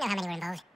You know how many were involved.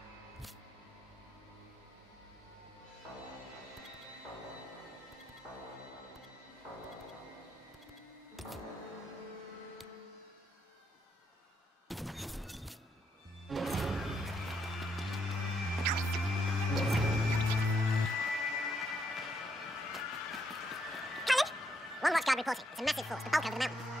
It's a massive force, the bulk of the mountain.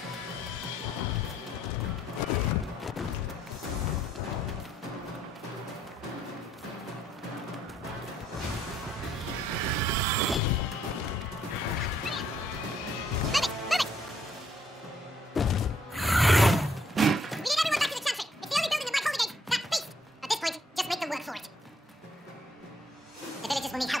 let me. Help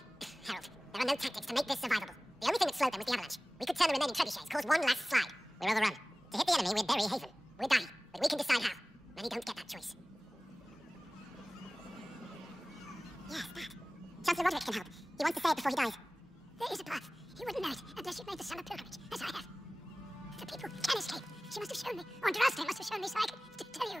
me so I tell you.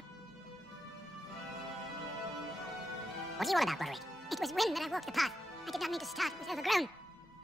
What do you want about, Roderick? It was when that I walked the path. I did not mean to start. It was overgrown.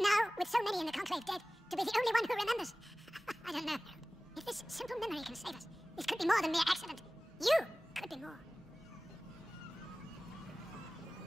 Now, with so many in the conclave dead, to be the only one who remembers. I don't know. If this simple memory can save us, this could be more than mere accident. You could be more.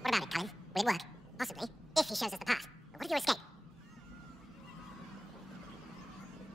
What about it, Cullen? Will it work? Possibly, if he shows us the path. But what if you escape?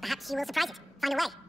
Perhaps you will surprise it. Find a way.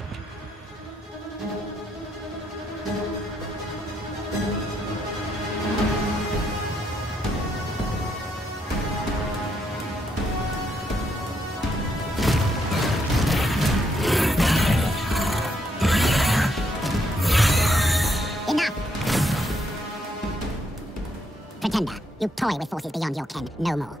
You toy with forces beyond your ken, no more.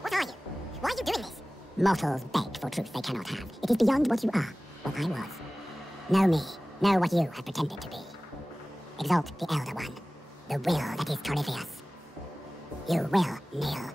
What are you? Why are you doing this? Mortals beg for truth they cannot have. It is beyond what you are, what I was. Know me. Know what you have pretended to be. Exalt the Elder One. The will that is Corypheus. You will kneel.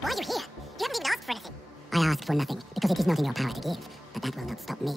Why are you here? You haven't even asked for anything. I ask for nothing, because it is not in your power to give. But that will not stop me.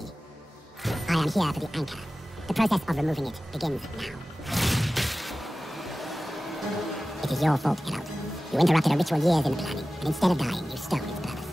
I am here for the anchor. The process of removing it begins now. It is your fault, Geralt. You interrupted a ritual years in the planning, and instead of dying, you stole its purpose.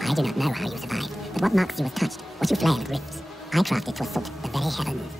I do not know how you survived, but what marks you as touched, what you flailed rifts, I crafted to assault the very heavens.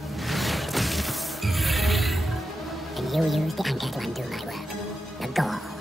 And you used the anchor to undo my work. The gall.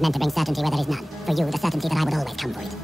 Is meant to bring certainty where there is none. For you, the certainty that I would always come for it.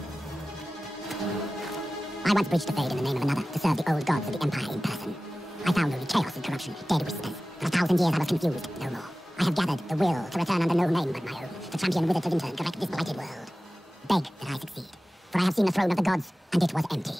I once breached the Fade in the name of another to serve the old gods of the Empire in person. I found only chaos and corruption, dead whispers. For a thousand years I was confused, no more. I have gathered the will to return under no name but my own, to champion it in turn correct this blighted world. Beg that I succeed, for I have seen the throne of the gods, and it was empty.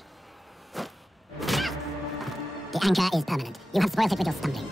The anchor is permanent. You have spoiled it with your stumbling.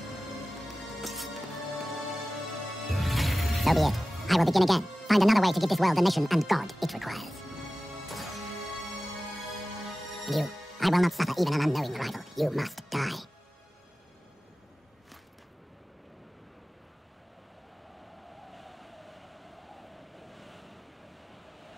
So be it. I will begin again. Find another way to give this world the mission and God it requires. And you, I will not suffer even an unknowing rival. You must die.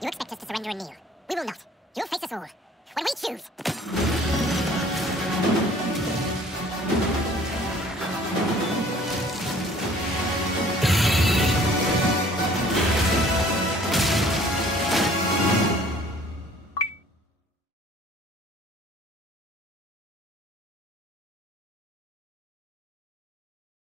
You expect us to surrender and kneel. We will not. You will face us all. When we choose.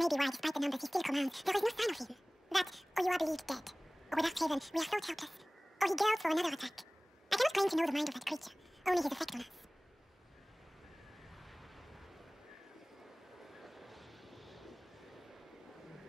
may be why, despite the numbers he still commands, there is no sign of him. That, or you are believed dead. Oh, or without Haven, we are so helpless. Or he dared for another attack. I cannot claim to know the mind of that creature, only his effect on us.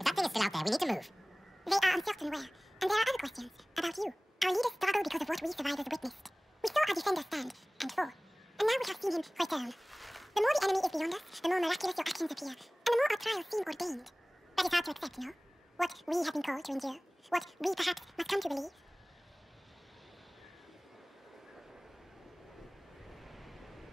If that thing is still out there, we need to move. They are uncertain where, and there are other questions about you. Our leaders struggle because of what we survivors witnessed. We saw our defenders stand and fall, and now we have seen him return. The more the enemy is beyond us, the more miraculous your actions appear, and the more our trials seem ordained. That is hard to accept, no? What we have been called to endure, what we perhaps must come to believe.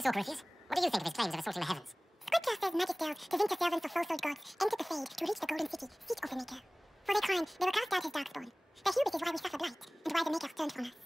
You saw Corypheus. What do you think of his claims of assaulting the heavens? Scripture says Magisters, the winter servants of false gods, entered the Fade to reach the golden city, seat of the Maker. For their crime, they were cast out his darkspawn. Their hubris is why we suffer blight, and why the Maker turned from us.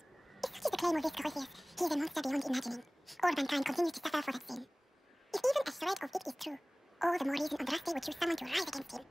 If such is the claim of this Corypheus, he is a monster beyond imagining. All mankind continues to suffer for that sin. If even a shred of it is true, all the more reason Andraste would choose someone to rise against him.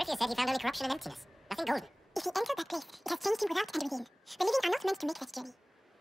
Corypheus said he found only corruption and emptiness. Nothing golden. If he entered that place, it has changed him without and within. The living are not meant to make that journey.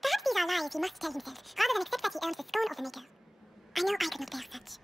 Perhaps these are lies he must tell himself, rather than accept that he earns the scorn of the Maker. I know I could not bear such.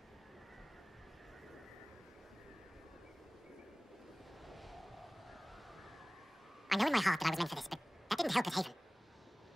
I know in my heart that I was meant for this, but that didn't help at Haven.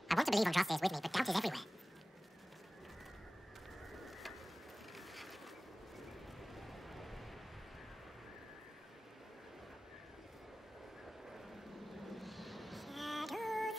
I want to believe Andraste is with me, but doubt is everywhere.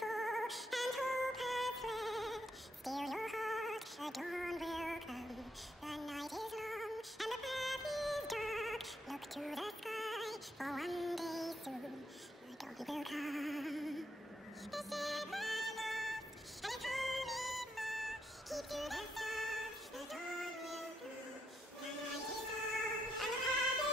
Shadows fall and hope has fled. Still your heart,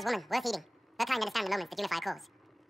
wise woman, worth heeding. Her kind understand the moments that unify a cause.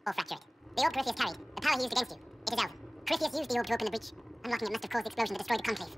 Or fracture it. The orb Corypheus carried, the power he used against you, it is Elven. Corypheus used the orb to open the breach. Unlocking it must have caused the explosion that destroyed the conclave.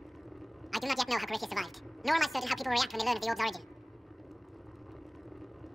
I do not yet know how Corypheus survived, nor am I certain how people react when they learn of the orb's origin.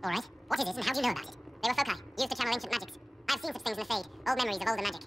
Alright, what is this and how do you know about it? They were foci, used to channel ancient magics. I have seen such things in the Fade, old memories of older magic.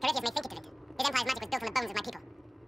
Corypheus may think it different. His empire's magic was built on the bones of my people.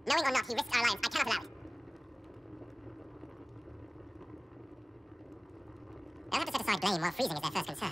Knowing or not, he risked our lives. I cannot allow it. They'll have to set aside blame while freezing is their first concern.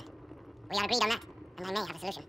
We are agreed on that, and I may have a solution.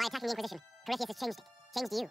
By attacking the Inquisition, Corypheus has changed it. Changed you.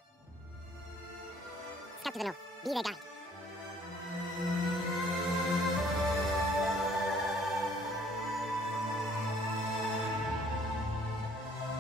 Scout to the north. Be their guide.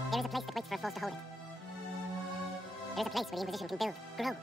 There is a place that waits for a force to hold it. There is a place where the Inquisition can build, grow.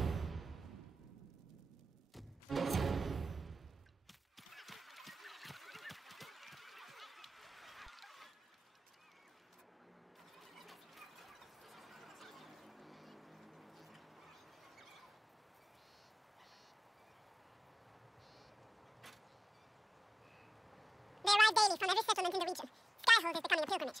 They from every settlement in the region. Skyhold is becoming a pilgrimage.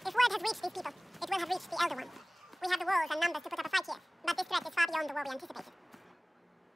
If word has reached these people, it will have reached the Elder One. We have the walls and numbers to put up a fight here, but this threat is far beyond the war we anticipated.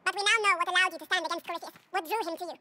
But we now know what allowed you to stand against Corypheus, what drew him to you.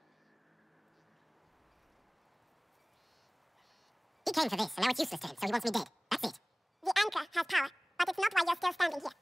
He came for this, and now it's useless to him, so he wants me dead. That's it. The anchor has power, but it's not why you're still standing here.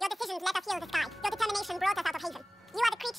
Your decisions let us heal the sky. Your determination brought us out of haven.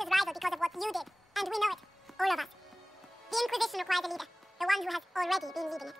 Creature's rival because of what you did, and we know it. All of us. The Inquisition requires a leader, the one who has already been leading it.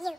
You.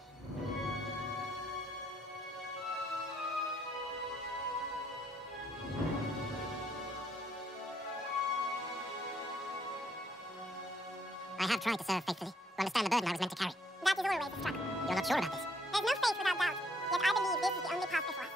I have tried to serve faithfully, to understand the burden I was meant to carry. Is always a struggle. You're not sure about this? There's no faith without doubt. Yet I believe this is the only path before us.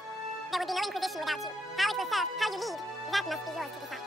There would be no Inquisition without you. How it will serve, how you lead, that must be yours to decide.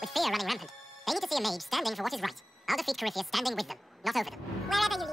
With fear running rampant, they need to see a mage standing for what is right. I'll defeat Corypheus standing with them, not over them. Wherever you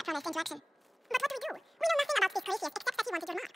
that furnace into action. But what do we do? We know nothing about Corypheus except that he wanted your mark.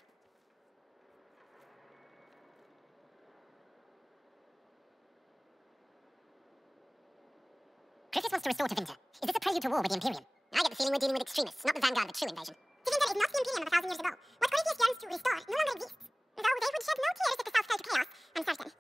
Corypheus wants to restore Tevinter. Is this a prelude to war with the Imperium? I get the feeling we're dealing with extremists, not the vanguard of true invasion. Tevinter is not the Imperium of a thousand years ago. What Corypheus yearns to restore no longer exists. Though they would shed no tears if the South fell to chaos, I'm certain.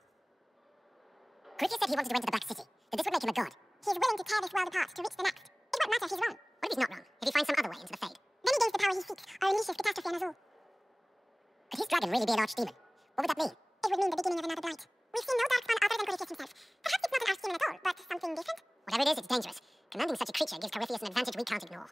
Corypheus said he wanted to enter the Black City, that this would make him a god. He is willing to tear this world apart to reach the next. It won't matter if he's wrong. What if he's not wrong? If he finds some other way into the Fade? Then he gains the power he seeks, or unleashes catastrophe on all. Could his dragon really be an archdemon? What would that mean? It would mean the beginning of another blight. We've seen no darkspawn other than Corypheus himself. Perhaps it's not an archdemon at all, but something different? Whatever it is, it's dangerous. Commanding such a creature gives Corypheus an advantage we can't ignore.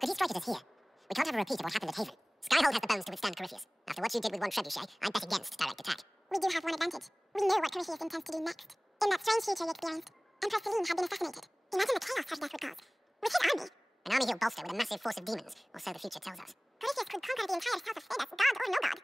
Could he strike at us here? We can't have a repeat of what happened at Haven. Skyhold has the bones to withstand Corypheus. After what you did with one trebuchet, I'd bet against direct attack. We do have one advantage. We know what Corypheus intends to do next. In that strange future you experienced, Empress Celene had been assassinated. Imagine the chaos her death would cause. With his army, An army he'll bolster with a massive force of demons, or so the future tells us. Corypheus could conquer the entire south of Thedas, god or no god.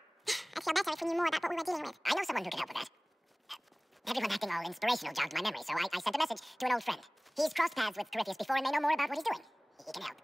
I feel better if we knew more about what we were dealing with. I know someone who can help with that. Uh, Everyone acting all inspirational jogged my memory, so I, I sent a message to an old friend. He's crossed paths with Corypheus before and may know more about what he's doing. He can help.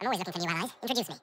I'm always looking for new allies. Introduce me.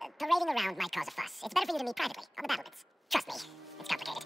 Uh, parading around might cause a fuss. It's better for you to meet privately, on the battlements. Trust me, it's complicated.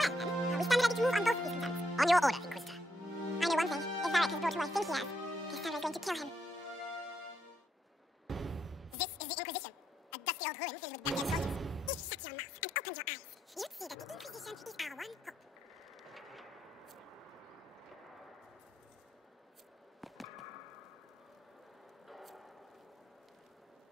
Well, then, are we stand ready to move on both these concerns. On your order, Inquisitor. I know one thing. If Varric has brought who I think he has, Cassandra is going to kill him. This is the Inquisition. A dusty old ruin filled with Dungeon soldiers. If you shut your mouth and open your eyes, you'd see that the Inquisition is our one hope.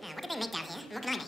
Now, what did they make down here? What can I make?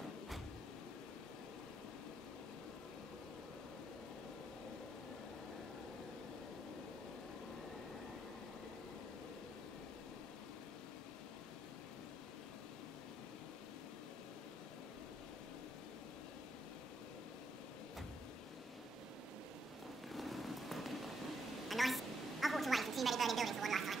A nice. Away from too many burning buildings for one last